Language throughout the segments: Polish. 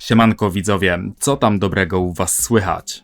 Siemanko widzowie, co tam dobrego u was słychać?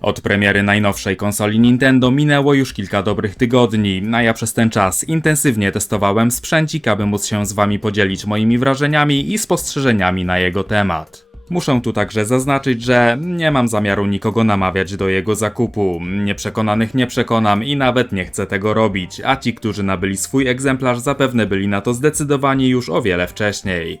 Od premiery najnowszej konsoli Nintendo minęło już kilka dobrych tygodni, a ja przez ten czas intensywnie testowałem sprzęcik, aby móc się z wami podzielić moimi wrażeniami i spostrzeżeniami na jego temat. Muszę tu także zaznaczyć, że nie mam zamiaru nikogo namawiać do jego zakupu. Nieprzekonanych nie przekonam i nawet nie chcę tego robić, a ci, którzy nabyli swój egzemplarz, zapewne byli na to zdecydowani już o wiele wcześniej.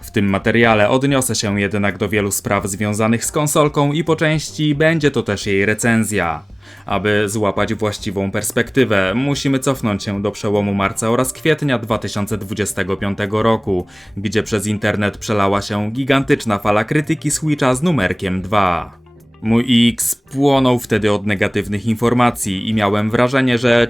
W tym materiale odniosę się jednak do wielu spraw związanych z konsolką i po części będzie to też jej recenzja. Aby złapać właściwą perspektywę, musimy cofnąć się do przełomu marca oraz kwietnia 2025 roku, gdzie przez internet przelała się gigantyczna fala krytyki Switcha z numerkiem 2. Mój X płonął wtedy od negatywnych informacji i miałem wrażenie, że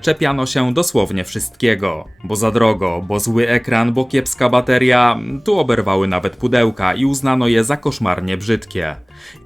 czepiano się dosłownie wszystkiego. Bo za drogo, bo zły ekran, bo kiepska bateria, tu oberwały nawet pudełka i uznano je za koszmarnie brzydkie.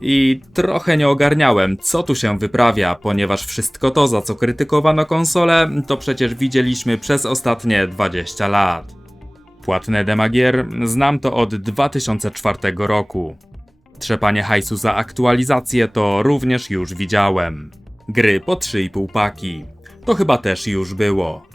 I trochę nie ogarniałem, co tu się wyprawia, ponieważ wszystko to, za co krytykowano konsolę, to przecież widzieliśmy przez ostatnie 20 lat. Płatne demagier znam to od 2004 roku. Trzepanie hajsu za aktualizację to również już widziałem. Gry po 3,5 paki. To chyba też już było.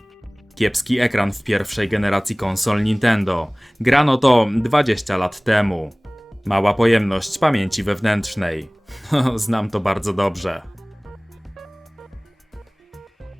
Kiepski ekran w pierwszej generacji konsol Nintendo. Grano to 20 lat temu. Mała pojemność pamięci wewnętrznej. Znam to bardzo dobrze.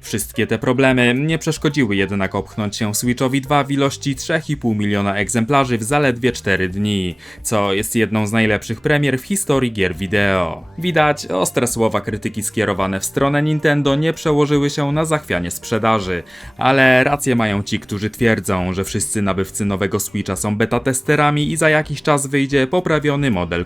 Wszystkie te problemy nie przeszkodziły jednak opchnąć się Switchowi 2 w ilości 3,5 miliona egzemplarzy w zaledwie 4 dni, co jest jedną z najlepszych premier w historii gier wideo. Widać, ostre słowa krytyki skierowane w stronę Nintendo nie przełożyły się na zachwianie sprzedaży, ale rację mają ci, którzy twierdzą, że wszyscy nabywcy nowego Switcha są beta testerami i za jakiś czas wyjdzie poprawiony model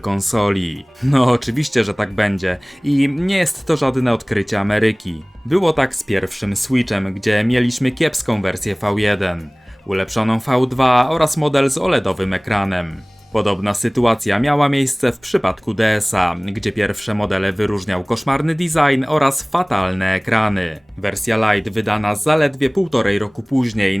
konsoli. No oczywiście, że tak będzie i nie jest to żadne odkrycie Ameryki. Było tak z pierwszym Switchem, gdzie mieliśmy kiepską wersję V1, ulepszoną V2 oraz model z OLEDowym ekranem. Podobna sytuacja miała miejsce w przypadku DS-a, gdzie pierwsze modele wyróżniał koszmarny design oraz fatalne ekrany. Wersja Lite wydana zaledwie półtorej roku później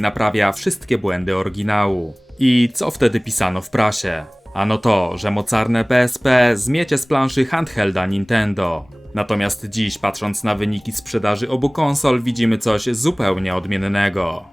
naprawia wszystkie błędy oryginału. I co wtedy pisano w prasie? Ano to, że mocarne PSP zmiecie z planszy handhelda Nintendo. Natomiast dziś, patrząc na wyniki sprzedaży obu konsol, widzimy coś zupełnie odmiennego.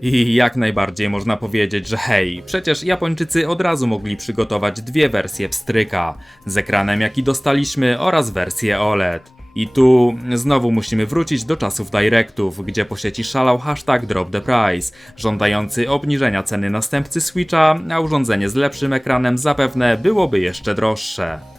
I jak najbardziej można powiedzieć, że hej, przecież Japończycy od razu mogli przygotować dwie wersje pstryka, z ekranem jaki dostaliśmy oraz wersję OLED. I tu znowu musimy wrócić do czasów directów, gdzie po sieci szalał hashtag drop the price, żądający obniżenia ceny następcy Switcha, a urządzenie z lepszym ekranem zapewne byłoby jeszcze droższe.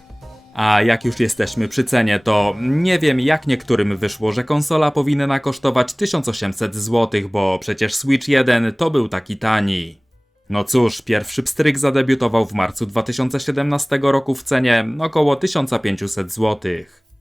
A jak już jesteśmy przy cenie, to nie wiem jak niektórym wyszło, że konsola powinna kosztować 1800 zł, bo przecież Switch 1 to był taki tani. No cóż, pierwszy pstryk zadebiutował w marcu 2017 roku w cenie około 1500 zł.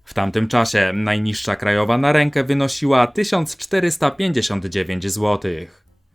W tamtym czasie najniższa krajowa na rękę wynosiła 1459 zł.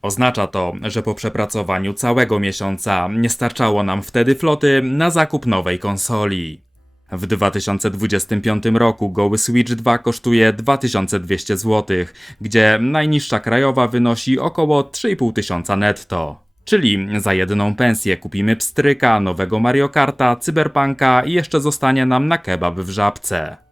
Oznacza to, że po przepracowaniu całego miesiąca nie starczało nam wtedy floty na zakup nowej konsoli. W 2025 roku goły Switch 2 kosztuje 2200 zł, gdzie najniższa krajowa wynosi około 3500 netto. Czyli za jedną pensję kupimy pstryka, nowego Mario Karta, Cyberpunka i jeszcze zostanie nam na kebab w żabce.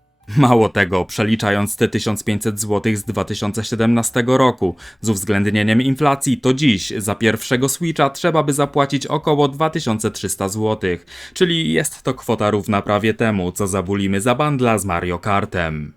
Mało tego, przeliczając te 1500 zł z 2017 roku z uwzględnieniem inflacji, to dziś za pierwszego Switcha trzeba by zapłacić około 2300 zł, czyli jest to kwota równa prawie temu, co zabulimy za bandla z Mario Kartem.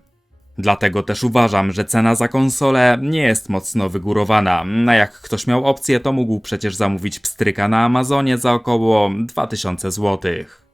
Dlatego też uważam, że cena za konsolę nie jest mocno wygórowana, a jak ktoś miał opcję, to mógł przecież zamówić pstryka na Amazonie za około 2000 złotych.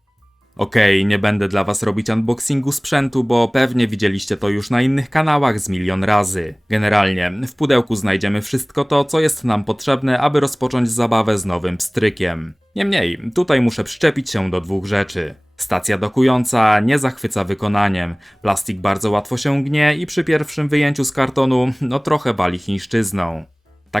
Okej, okay, nie będę dla was robić unboxingu sprzętu, bo pewnie widzieliście to już na innych kanałach z milion razy. Generalnie, w pudełku znajdziemy wszystko to, co jest nam potrzebne, aby rozpocząć zabawę z nowym pstrykiem. Niemniej, tutaj muszę przyczepić się do dwóch rzeczy. Stacja dokująca nie zachwyca wykonaniem, plastik bardzo łatwo się gnie i przy pierwszym wyjęciu z kartonu no trochę wali chińszczyzną. Ta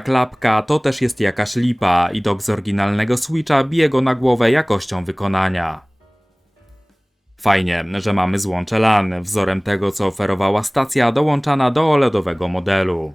klapka to też jest jakaś lipa i dok z oryginalnego Switcha bije go na głowę jakością wykonania. Fajnie, że mamy złącze LAN, wzorem tego co oferowała stacja dołączana do OLEDowego modelu.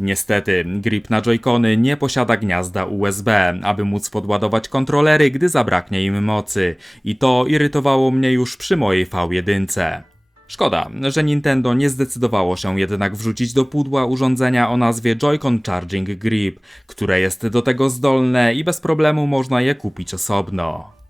Niestety, grip na Joy-Cony nie posiada gniazda USB, aby móc podładować kontrolery, gdy zabraknie im mocy. I to irytowało mnie już przy mojej V1. Szkoda, że Nintendo nie zdecydowało się jednak wrzucić do pudła urządzenia o nazwie Joy-Con Charging Grip, które jest do tego zdolne i bez problemu można je kupić osobno.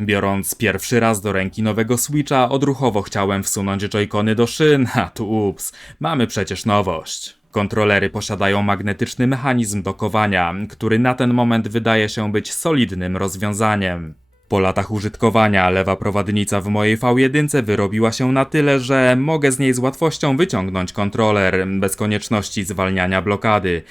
Biorąc pierwszy raz do ręki nowego Switcha, odruchowo chciałem wsunąć Joy-Cony do szyn, a tu ups, mamy przecież nowość. Kontrolery posiadają magnetyczny mechanizm dokowania, który na ten moment wydaje się być solidnym rozwiązaniem. Po latach użytkowania lewa prowadnica w mojej V1 wyrobiła się na tyle, że mogę z niej z łatwością wyciągnąć kontroler, bez konieczności zwalniania blokady.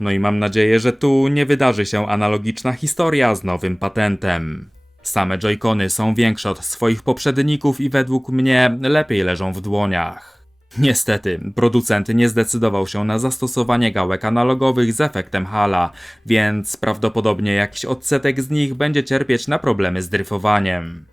No i mam nadzieję, że tu nie wydarzy się analogiczna historia z nowym patentem. Same Joy-Cony są większe od swoich poprzedników i według mnie lepiej leżą w dłoniach. Niestety, producent nie zdecydował się na zastosowanie gałek analogowych z efektem hala, więc prawdopodobnie jakiś odsetek z nich będzie cierpieć na problemy z dryfowaniem.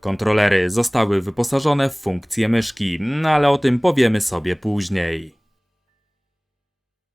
Kontrolery zostały wyposażone w funkcję myszki, no ale o tym powiemy sobie później.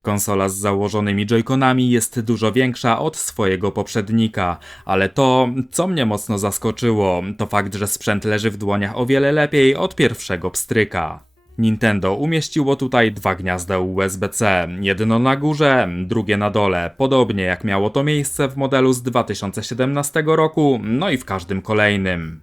Konsola z założonymi joyconami jest dużo większa od swojego poprzednika, ale to, co mnie mocno zaskoczyło, to fakt, że sprzęt leży w dłoniach o wiele lepiej od pierwszego pstryka. Nintendo umieściło tutaj dwa gniazda USB-C, jedno na górze, drugie na dole, podobnie jak miało to miejsce w modelu z 2017 roku, no i w każdym kolejnym.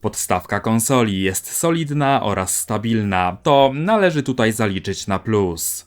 Podstawka konsoli jest solidna oraz stabilna, to należy tutaj zaliczyć na plus.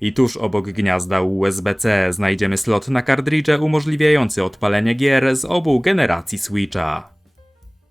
I tuż obok gniazda USB-C znajdziemy slot na kartridże umożliwiający odpalenie gier z obu generacji Switcha.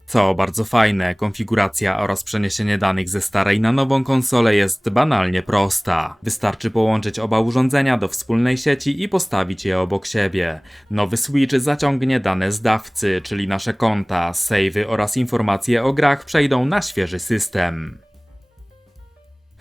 Co bardzo fajne, konfiguracja oraz przeniesienie danych ze starej na nową konsolę jest banalnie prosta. Wystarczy połączyć oba urządzenia do wspólnej sieci i postawić je obok siebie. Nowy Switch zaciągnie dane z dawcy, czyli nasze konta, savey oraz informacje o grach przejdą na świeży system.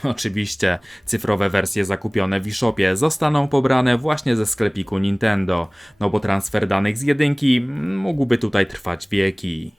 Oczywiście, cyfrowe wersje zakupione w eShopie zostaną pobrane właśnie ze sklepiku Nintendo, no bo transfer danych z jedynki mógłby tutaj trwać wieki.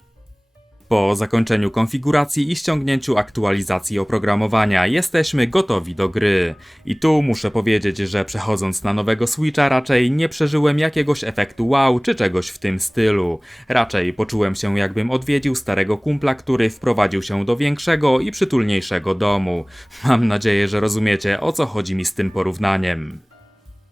Po zakończeniu konfiguracji i ściągnięciu aktualizacji oprogramowania jesteśmy gotowi do gry. I tu muszę powiedzieć, że przechodząc na nowego Switcha raczej nie przeżyłem jakiegoś efektu wow czy czegoś w tym stylu. Raczej poczułem się jakbym odwiedził starego kumpla, który wprowadził się do większego i przytulniejszego domu. Mam nadzieję, że rozumiecie o co chodzi mi z tym porównaniem.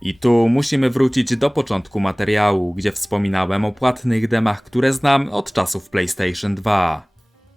I tu musimy wrócić do początku materiału, gdzie wspominałem o płatnych demach, które znam od czasów PlayStation 2.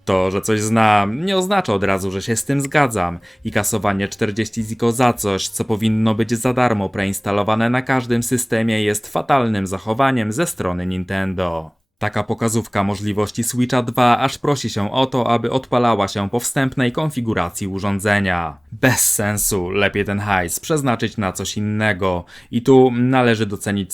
To, że coś znam, nie oznacza od razu, że się z tym zgadzam i kasowanie 40 ziko za coś, co powinno być za darmo preinstalowane na każdym systemie jest fatalnym zachowaniem ze strony Nintendo. Taka pokazówka możliwości Switcha 2 aż prosi się o to, aby odpalała się po wstępnej konfiguracji urządzenia. Bez sensu, lepiej ten hajs przeznaczyć na coś innego. I tu należy docenić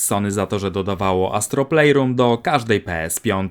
Sony za to, że dodawało Astro Playroom do każdej PS5.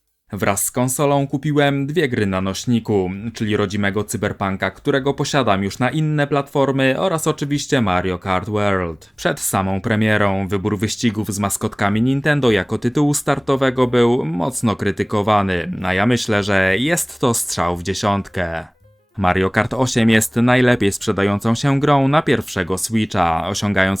Wraz z konsolą kupiłem dwie gry na nośniku, czyli rodzimego Cyberpunka, którego posiadam już na inne platformy oraz oczywiście Mario Kart World. Przed samą premierą wybór wyścigów z maskotkami Nintendo jako tytułu startowego był mocno krytykowany, a ja myślę, że jest to strzał w dziesiątkę. Mario Kart 8 jest najlepiej sprzedającą się grą na pierwszego Switcha, osiągając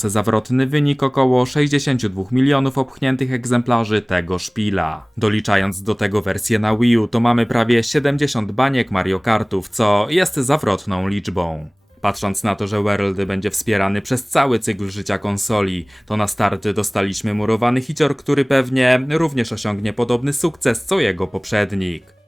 zawrotny wynik około 62 milionów opchniętych egzemplarzy tego szpila. Doliczając do tego wersję na Wii U, to mamy prawie 70 baniek Mario Kartów, co jest zawrotną liczbą. Patrząc na to, że World będzie wspierany przez cały cykl życia konsoli, to na start dostaliśmy murowany hicior, który pewnie również osiągnie podobny sukces co jego poprzednik.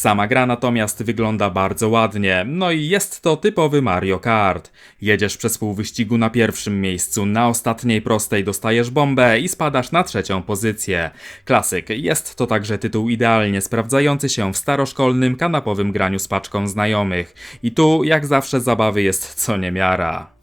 Sama gra natomiast wygląda bardzo ładnie, no i jest to typowy Mario Kart. Jedziesz przez pół wyścigu na pierwszym miejscu, na ostatniej prostej dostajesz bombę i spadasz na trzecią pozycję. Klasyk, jest to także tytuł idealnie sprawdzający się w staroszkolnym kanapowym graniu z paczką znajomych. I tu, jak zawsze, zabawy jest co niemiara.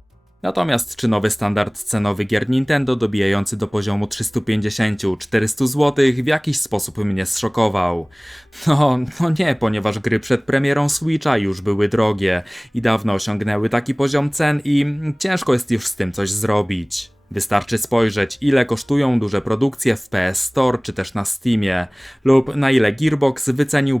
Natomiast czy nowy standard cenowy gier Nintendo dobijający do poziomu 350-400 zł w jakiś sposób mnie zszokował? No, no nie, ponieważ gry przed premierą Switcha już były drogie i dawno osiągnęły taki poziom cen i ciężko jest już z tym coś zrobić. Wystarczy spojrzeć, ile kosztują duże produkcje w PS Store czy też na Steamie, lub na ile Gearbox wycenił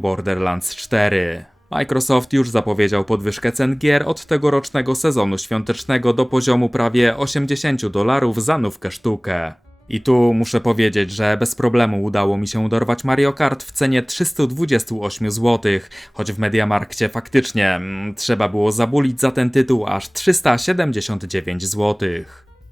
Borderlands 4. Microsoft już zapowiedział podwyżkę cen gier od tegorocznego sezonu świątecznego do poziomu prawie 80 dolarów za nówkę sztukę. I tu muszę powiedzieć, że bez problemu udało mi się dorwać Mario Kart w cenie 328 zł, choć w Mediamarkcie faktycznie mm, trzeba było zabulić za ten tytuł aż 379 zł.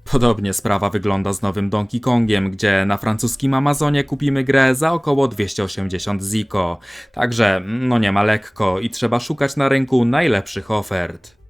Podobnie sprawa wygląda z nowym Donkey Kongiem, gdzie na francuskim Amazonie kupimy grę za około 280 ziko. Także no nie ma lekko i trzeba szukać na rynku najlepszych ofert.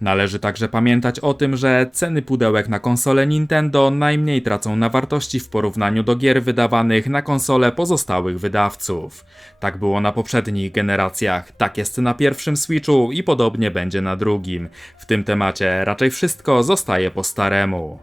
Należy także pamiętać o tym, że ceny pudełek na konsole Nintendo najmniej tracą na wartości w porównaniu do gier wydawanych na konsole pozostałych wydawców. Tak było na poprzednich generacjach, tak jest na pierwszym Switchu i podobnie będzie na drugim. W tym temacie raczej wszystko zostaje po staremu.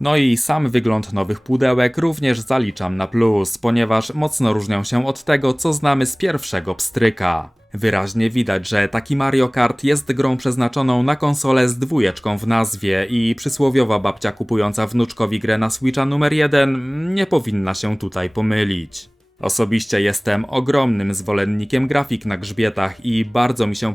No i sam wygląd nowych pudełek również zaliczam na plus, ponieważ mocno różnią się od tego, co znamy z pierwszego pstryka. Wyraźnie widać, że taki Mario Kart jest grą przeznaczoną na konsolę z dwójeczką w nazwie i przysłowiowa babcia kupująca wnuczkowi grę na Switcha numer 1 nie powinna się tutaj pomylić. Osobiście jestem ogromnym zwolennikiem grafik na grzbietach i bardzo mi się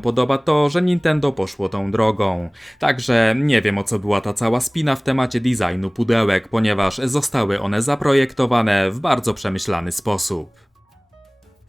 podoba to, że Nintendo poszło tą drogą. Także nie wiem o co była ta cała spina w temacie designu pudełek, ponieważ zostały one zaprojektowane w bardzo przemyślany sposób.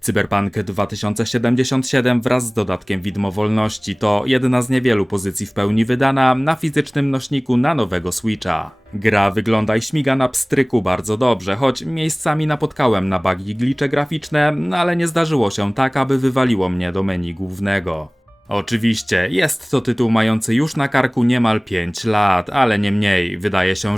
Cyberpunk 2077 wraz z dodatkiem widmo wolności to jedna z niewielu pozycji w pełni wydana na fizycznym nośniku na nowego Switcha. Gra wygląda i śmiga na pstryku bardzo dobrze, choć miejscami napotkałem na bugi glicze graficzne, ale nie zdarzyło się tak, aby wywaliło mnie do menu głównego. Oczywiście, jest to tytuł mający już na karku niemal 5 lat, ale nie mniej. Wydaje się,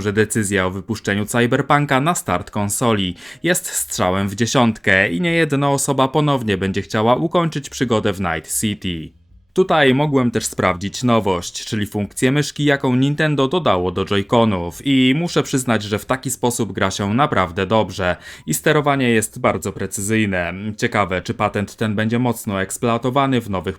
że decyzja o wypuszczeniu Cyberpunka na start konsoli jest strzałem w dziesiątkę i niejedna osoba ponownie będzie chciała ukończyć przygodę w Night City. Tutaj mogłem też sprawdzić nowość, czyli funkcję myszki, jaką Nintendo dodało do Joy-Conów i muszę przyznać, że w taki sposób gra się naprawdę dobrze i sterowanie jest bardzo precyzyjne. Ciekawe, czy patent ten będzie mocno eksploatowany w nowych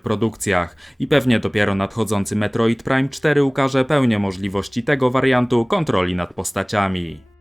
produkcjach i pewnie dopiero nadchodzący Metroid Prime 4 ukaże pełnię możliwości tego wariantu kontroli nad postaciami.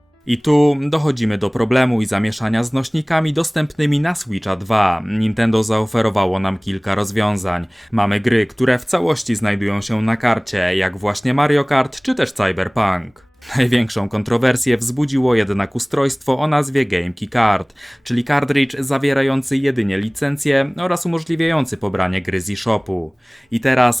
I tu dochodzimy do problemu i zamieszania z nośnikami dostępnymi na Switcha 2. Nintendo zaoferowało nam kilka rozwiązań. Mamy gry, które w całości znajdują się na karcie, jak właśnie Mario Kart czy też Cyberpunk. Największą kontrowersję wzbudziło jednak ustrojstwo o nazwie GameKey Card, czyli cartridge zawierający jedynie licencję oraz umożliwiający pobranie gry z eShopu. I teraz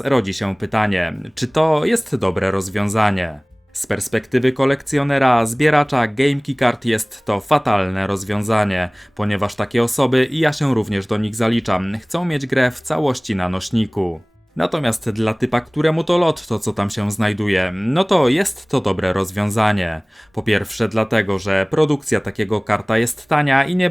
rodzi się pytanie, czy to jest dobre rozwiązanie? Z perspektywy kolekcjonera, zbieracza GameKey Card jest to fatalne rozwiązanie, ponieważ takie osoby, i ja się również do nich zaliczam, chcą mieć grę w całości na nośniku. Natomiast dla typa, któremu to lot to co tam się znajduje, no to jest to dobre rozwiązanie. Po pierwsze dlatego, że produkcja takiego karta jest tania i nie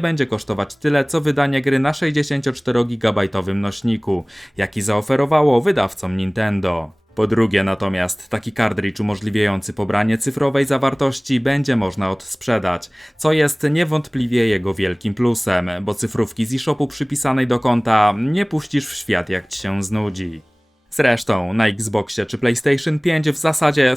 będzie kosztować tyle co wydanie gry na 64 GB nośniku, jaki zaoferowało wydawcom Nintendo. Po drugie natomiast, taki kartridż umożliwiający pobranie cyfrowej zawartości będzie można odsprzedać, co jest niewątpliwie jego wielkim plusem, bo cyfrówki z eShopu przypisanej do konta nie puścisz w świat jak ci się znudzi. Zresztą na Xboxie czy PlayStation 5 w zasadzie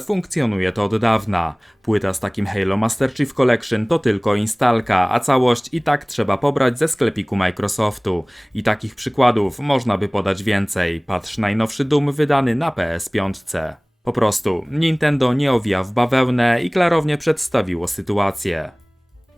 funkcjonuje to od dawna. Płyta z takim Halo Master Chief Collection to tylko instalka, a całość i tak trzeba pobrać ze sklepiku Microsoftu. I takich przykładów można by podać więcej. Patrz najnowszy Doom wydany na PS5. Po prostu Nintendo nie owija w bawełnę i klarownie przedstawiło sytuację.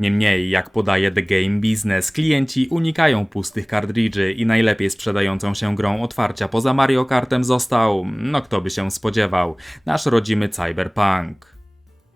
Niemniej, jak podaje The Game Business, klienci unikają pustych kartridży i najlepiej sprzedającą się grą otwarcia poza Mario Kartem został, no kto by się spodziewał, nasz rodzimy Cyberpunk.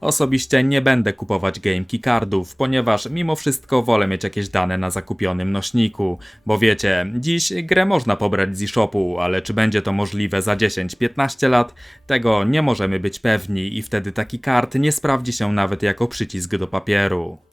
Osobiście nie będę kupować GameKey cardów, ponieważ mimo wszystko wolę mieć jakieś dane na zakupionym nośniku. Bo wiecie, dziś grę można pobrać z eShopu, ale czy będzie to możliwe za 10-15 lat, tego nie możemy być pewni i wtedy taki kart nie sprawdzi się nawet jako przycisk do papieru.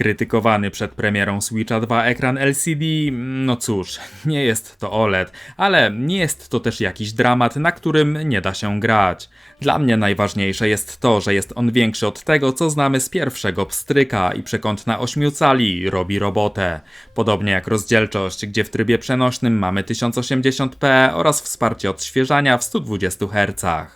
Krytykowany przed premierą Switcha 2 ekran LCD, no cóż, nie jest to OLED, ale nie jest to też jakiś dramat, na którym nie da się grać. Dla mnie najważniejsze jest to, że jest on większy od tego, co znamy z pierwszego pstryka i przekątna 8 cali robi robotę. Podobnie jak rozdzielczość, gdzie w trybie przenośnym mamy 1080p oraz wsparcie odświeżania w 120 Hz.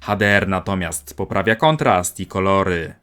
HDR natomiast poprawia kontrast i kolory.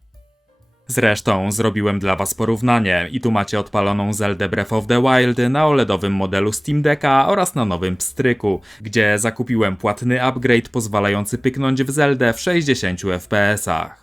Zresztą zrobiłem dla was porównanie i tu macie odpaloną Zelda Breath of the Wild na OLEDowym modelu Steam Decka oraz na nowym pstryku, gdzie zakupiłem płatny upgrade pozwalający pyknąć w Zeldę w 60 FPS-ach.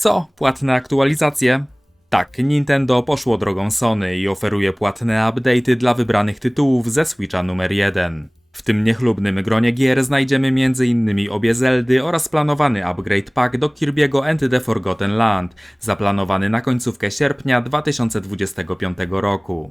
Co? Płatne aktualizacje? Tak, Nintendo poszło drogą Sony i oferuje płatne update'y dla wybranych tytułów ze Switcha numer 1. W tym niechlubnym gronie gier znajdziemy m.in. obie Zeldy oraz planowany upgrade pack do Kirby'ego and the Forgotten Land, zaplanowany na końcówkę sierpnia 2025 roku.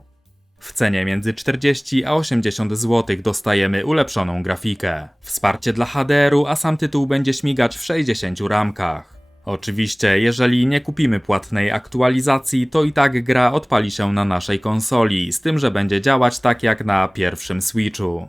W cenie między 40 a 80 zł dostajemy ulepszoną grafikę, wsparcie dla HDR-u, a sam tytuł będzie śmigać w 60 ramkach. Oczywiście, jeżeli nie kupimy płatnej aktualizacji, to i tak gra odpali się na naszej konsoli, z tym, że będzie działać tak jak na pierwszym Switchu.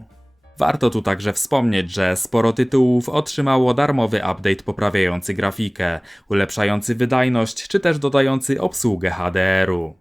Warto tu także wspomnieć, że sporo tytułów otrzymało darmowy update poprawiający grafikę, ulepszający wydajność czy też dodający obsługę HDR-u.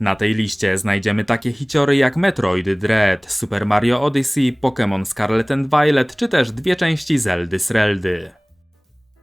Na tej liście znajdziemy takie hiciory jak Metroid Dread, Super Mario Odyssey, Pokémon Scarlet and Violet czy też dwie części Zeldy Sreldy.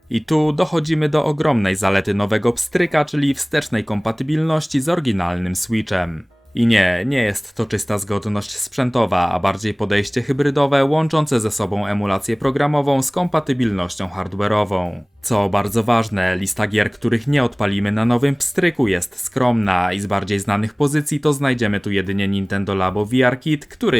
I tu dochodzimy do ogromnej zalety nowego pstryka, czyli wstecznej kompatybilności z oryginalnym Switchem. I nie, nie jest to czysta zgodność sprzętowa, a bardziej podejście hybrydowe łączące ze sobą emulację programową z kompatybilnością hardware'ową. Co bardzo ważne, lista gier, których nie odpalimy na nowym pstryku jest skromna i z bardziej znanych pozycji to znajdziemy tu jedynie Nintendo Labo VR Kit, który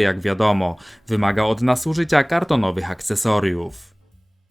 jak wiadomo wymaga od nas użycia kartonowych akcesoriów.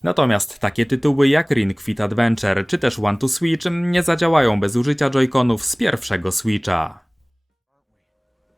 Natomiast takie tytuły jak Ring Fit Adventure czy też One to Switch nie zadziałają bez użycia Joy-Conów z pierwszego Switcha.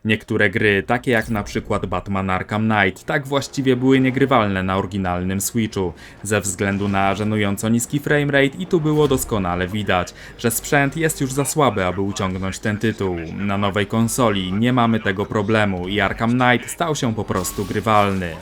Niektóre gry, takie jak na przykład Batman Arkham Knight, tak właściwie były niegrywalne na oryginalnym Switchu, ze względu na żenująco niski framerate i tu było doskonale widać, że sprzęt jest już za słaby, aby uciągnąć ten tytuł. Na nowej konsoli nie mamy tego problemu i Arkham Knight stał się po prostu grywalny.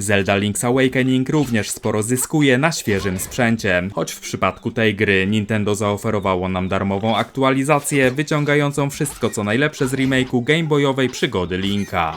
Zelda Link's Awakening również sporo zyskuje na świeżym sprzęcie, choć w przypadku tej gry Nintendo zaoferowało nam darmową aktualizację wyciągającą wszystko co najlepsze z remake'u Game Boyowej przygody Linka.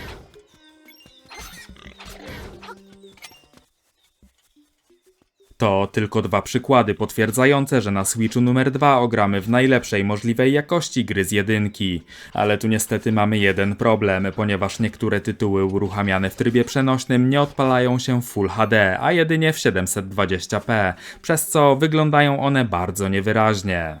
To tylko dwa przykłady potwierdzające, że na Switchu numer 2 ogramy w najlepszej możliwej jakości gry z jedynki. Ale tu niestety mamy jeden problem, ponieważ niektóre tytuły uruchamiane w trybie przenośnym nie odpalają się w Full HD, a jedynie w 720p, przez co wyglądają one bardzo niewyraźnie.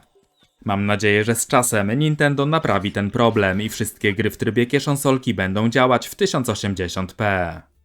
Mam nadzieję, że z czasem Nintendo naprawi ten problem i wszystkie gry w trybie kieszonsolki będą działać w 1080p.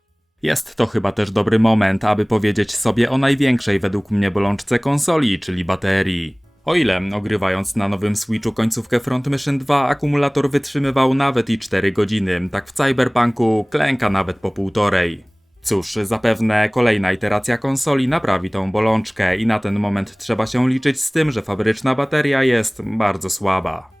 Jest to chyba też dobry moment, aby powiedzieć sobie o największej według mnie bolączce konsoli, czyli baterii. O ile, ogrywając na nowym Switchu końcówkę Front Mission 2, akumulator wytrzymywał nawet i 4 godziny, tak w Cyberpunku klęka nawet po półtorej. Cóż, zapewne kolejna iteracja konsoli naprawi tą bolączkę i na ten moment trzeba się liczyć z tym, że fabryczna bateria jest bardzo słaba.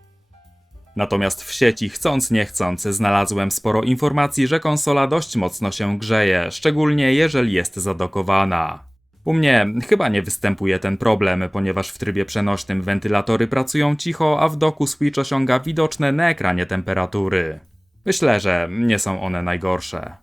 Natomiast w sieci, chcąc nie chcąc, znalazłem sporo informacji, że konsola dość mocno się grzeje, szczególnie jeżeli jest zadokowana. U mnie chyba nie występuje ten problem, ponieważ w trybie przenośnym wentylatory pracują cicho, a w doku Switch osiąga widoczne na ekranie temperatury. Myślę, że nie są one najgorsze.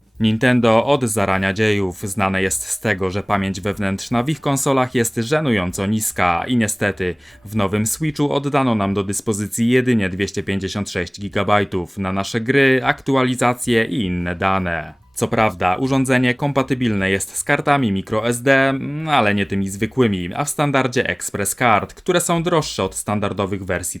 Nintendo od zarania dziejów znane jest z tego, że pamięć wewnętrzna w ich konsolach jest żenująco niska i niestety w nowym Switchu oddano nam do dyspozycji jedynie 256 GB na nasze gry, aktualizacje i inne dane. Co prawda, urządzenie kompatybilne jest z kartami microSD, ale nie tymi zwykłymi, a w standardzie Express Card, które są droższe od standardowych wersji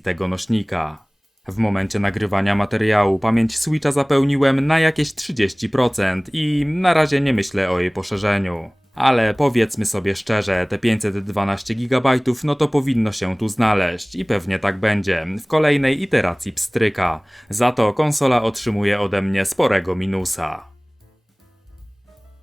tego nośnika. W momencie nagrywania materiału pamięć Switcha zapełniłem na jakieś 30% i na razie nie myślę o jej poszerzeniu. Ale powiedzmy sobie szczerze, te 512 GB no to powinno się tu znaleźć i pewnie tak będzie w kolejnej iteracji pstryka. Za to konsola otrzymuje ode mnie sporego minusa.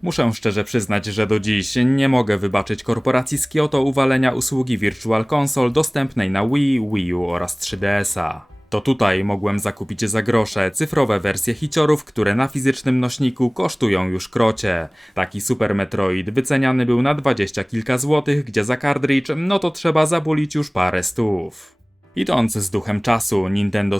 Muszę szczerze przyznać, że do dziś nie mogę wybaczyć korporacji z Kyoto uwalenia usługi Virtual Console dostępnej na Wii, Wii U oraz 3DS-a. To tutaj mogłem zakupić za grosze cyfrowe wersje hiciorów, które na fizycznym nośniku kosztują już krocie. Taki Super Metroid wyceniany był na dwadzieścia kilka złotych, gdzie za kartridż no to trzeba zabulić już parę stów. Idąc z duchem czasu, Nintendo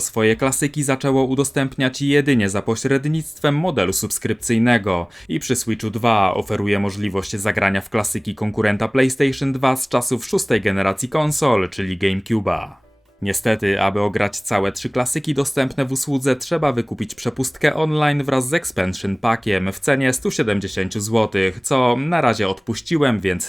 swoje klasyki zaczęło udostępniać jedynie za pośrednictwem modelu subskrypcyjnego i przy Switchu 2 oferuje możliwość zagrania w klasyki konkurenta PlayStation 2 z czasów szóstej generacji konsol, czyli GameCube'a. Niestety, aby ograć całe trzy klasyki dostępne w usłudze, trzeba wykupić przepustkę online wraz z expansion packiem w cenie 170 zł, co na razie odpuściłem, więc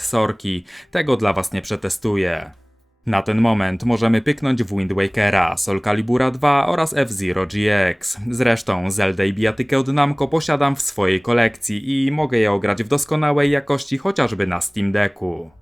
sorki, tego dla was nie przetestuję. Na ten moment możemy pyknąć w Wind Wakera, Soul Calibura 2 oraz F-Zero GX. Zresztą Zelda i bijatykę od Namco posiadam w swojej kolekcji i mogę je ograć w doskonałej jakości chociażby na Steam Decku.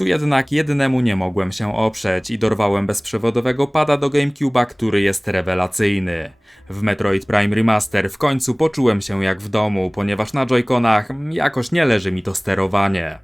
Tu jednak jednemu nie mogłem się oprzeć i dorwałem bezprzewodowego pada do GameCube'a, który jest rewelacyjny. W Metroid Prime Remaster w końcu poczułem się jak w domu, ponieważ na Joy-Conach jakoś nie leży mi to sterowanie.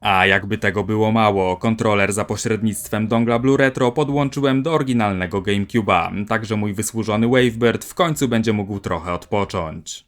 A jakby tego było mało, kontroler za pośrednictwem dongla Blue Retro podłączyłem do oryginalnego GameCube'a, także mój wysłużony Wavebird w końcu będzie mógł trochę odpocząć.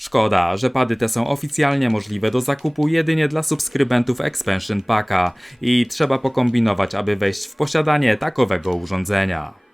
Szkoda, że pady te są oficjalnie możliwe do zakupu jedynie dla subskrybentów Expansion Packa i trzeba pokombinować, aby wejść w posiadanie takowego urządzenia.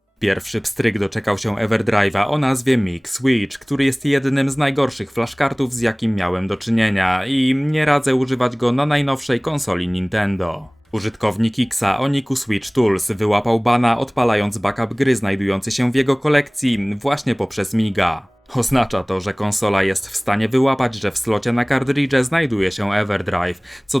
Pierwszy pstryk doczekał się Everdrive'a o nazwie Mix Switch, który jest jednym z najgorszych flashkartów z jakim miałem do czynienia i nie radzę używać go na najnowszej konsoli Nintendo. Użytkownik Xa o niku Switch Tools wyłapał bana odpalając backup gry znajdujący się w jego kolekcji właśnie poprzez Miga. Oznacza to, że konsola jest w stanie wyłapać, że w slocie na kartridże znajduje się Everdrive, co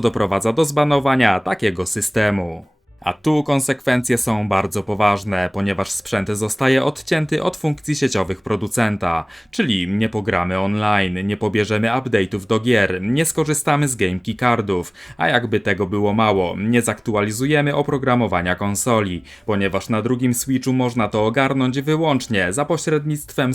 doprowadza do zbanowania takiego systemu. A tu konsekwencje są bardzo poważne, ponieważ sprzęt zostaje odcięty od funkcji sieciowych producenta, czyli nie pogramy online, nie pobierzemy update'ów do gier, nie skorzystamy z game cardów, a jakby tego było mało, nie zaktualizujemy oprogramowania konsoli, ponieważ na drugim Switchu można to ogarnąć wyłącznie za pośrednictwem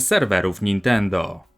serwerów Nintendo.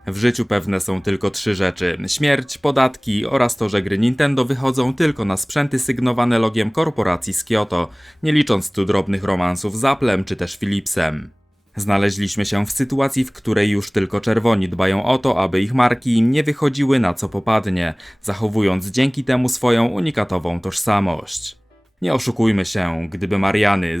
W życiu pewne są tylko trzy rzeczy: śmierć, podatki oraz to, że gry Nintendo wychodzą tylko na sprzęty sygnowane logiem korporacji z Kyoto, nie licząc tu drobnych romansów z Applem czy też Philipsem. Znaleźliśmy się w sytuacji, w której już tylko czerwoni dbają o to, aby ich marki nie wychodziły na co popadnie, zachowując dzięki temu swoją unikatową tożsamość. Nie oszukujmy się, gdyby Mariany,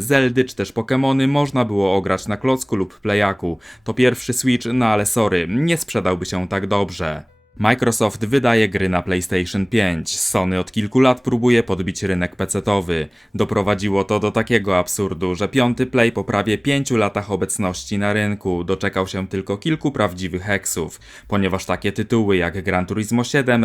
Zeldy czy też Pokémony można było ograć na klocku lub playaku, to pierwszy Switch, no ale sorry, nie sprzedałby się tak dobrze. Microsoft wydaje gry na PlayStation 5, Sony od kilku lat próbuje podbić rynek PC-towy. Doprowadziło to do takiego absurdu, że piąty Play po prawie pięciu latach obecności na rynku doczekał się tylko kilku prawdziwych heksów, ponieważ takie tytuły jak Gran Turismo 7,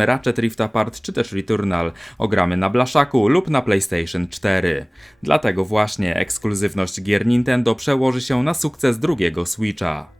Ratchet Rift Apart czy też Returnal ogramy na blaszaku lub na PlayStation 4. Dlatego właśnie ekskluzywność gier Nintendo przełoży się na sukces drugiego Switcha.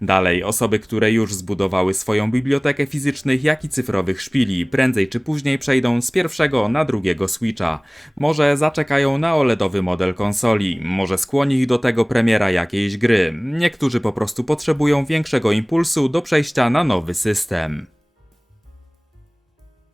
Dalej, osoby, które już zbudowały swoją bibliotekę fizycznych, jak i cyfrowych szpili, prędzej czy później przejdą z pierwszego na drugiego Switcha. Może zaczekają na OLEDowy model konsoli, może skłoni ich do tego premiera jakiejś gry. Niektórzy po prostu potrzebują większego impulsu do przejścia na nowy system.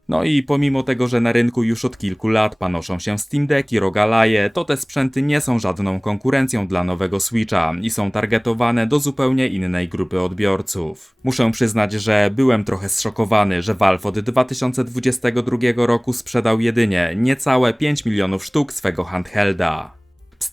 No i pomimo tego, że na rynku już od kilku lat panoszą się Steam Deck i Rogalaje, to te sprzęty nie są żadną konkurencją dla nowego Switcha i są targetowane do zupełnie innej grupy odbiorców. Muszę przyznać, że byłem trochę zszokowany, że Valve od 2022 roku sprzedał jedynie niecałe 5 milionów sztuk swego handhelda.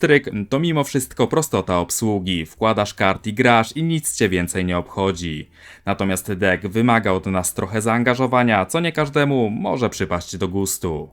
Stryk to mimo wszystko prostota obsługi, wkładasz kart i grasz i nic cię więcej nie obchodzi. Natomiast deck wymaga od nas trochę zaangażowania, co nie każdemu może przypaść do gustu.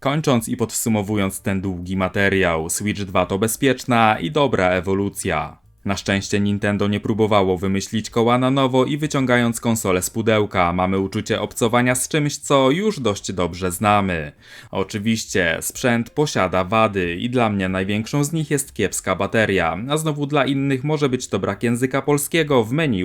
Kończąc i podsumowując ten długi materiał, Switch 2 to bezpieczna i dobra ewolucja. Na szczęście Nintendo nie próbowało wymyślić koła na nowo i wyciągając konsolę z pudełka mamy uczucie obcowania z czymś, co już dość dobrze znamy. Oczywiście, sprzęt posiada wady i dla mnie największą z nich jest kiepska bateria, a znowu dla innych może być to brak języka polskiego w menu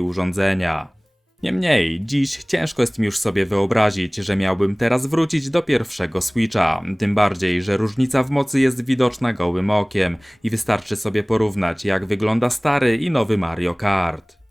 urządzenia. Niemniej, dziś ciężko jest mi już sobie wyobrazić, że miałbym teraz wrócić do pierwszego Switcha, tym bardziej, że różnica w mocy jest widoczna gołym okiem i wystarczy sobie porównać jak wygląda stary i nowy Mario Kart.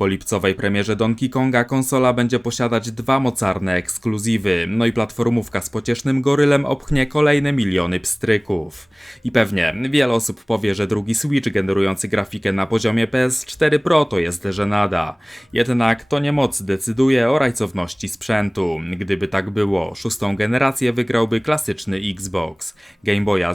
Po lipcowej premierze Donkey Konga konsola będzie posiadać dwa mocarne ekskluzywy, no i platformówka z pociesznym gorylem opchnie kolejne miliony pstryków. I pewnie wiele osób powie, że drugi Switch generujący grafikę na poziomie PS4 Pro to jest żenada. Jednak to nie moc decyduje o rajcowności sprzętu. Gdyby tak było, szóstą generację wygrałby klasyczny Xbox. Game Boya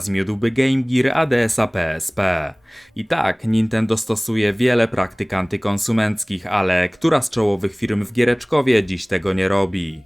zmiódłby Game Gear, a DS-a PSP. I tak, Nintendo stosuje wiele praktyk antykonsumenckich, ale która z czołowych firm w Giereczkowie dziś tego nie robi?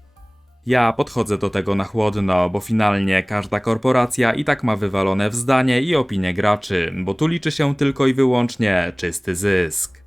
Ja podchodzę do tego na chłodno, bo finalnie każda korporacja i tak ma wywalone w zdanie i opinie graczy, bo tu liczy się tylko i wyłącznie czysty zysk.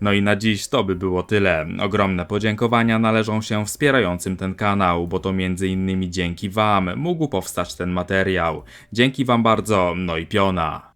No i na dziś to by było tyle. Ogromne podziękowania należą się wspierającym ten kanał, bo to innymi dzięki Wam mógł powstać ten materiał. Dzięki Wam bardzo, no i piona.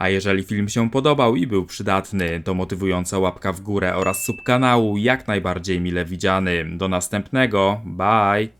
A jeżeli film się podobał i był przydatny, to motywująca łapka w górę oraz sub kanału jak najbardziej mile widziany. Do następnego, bye!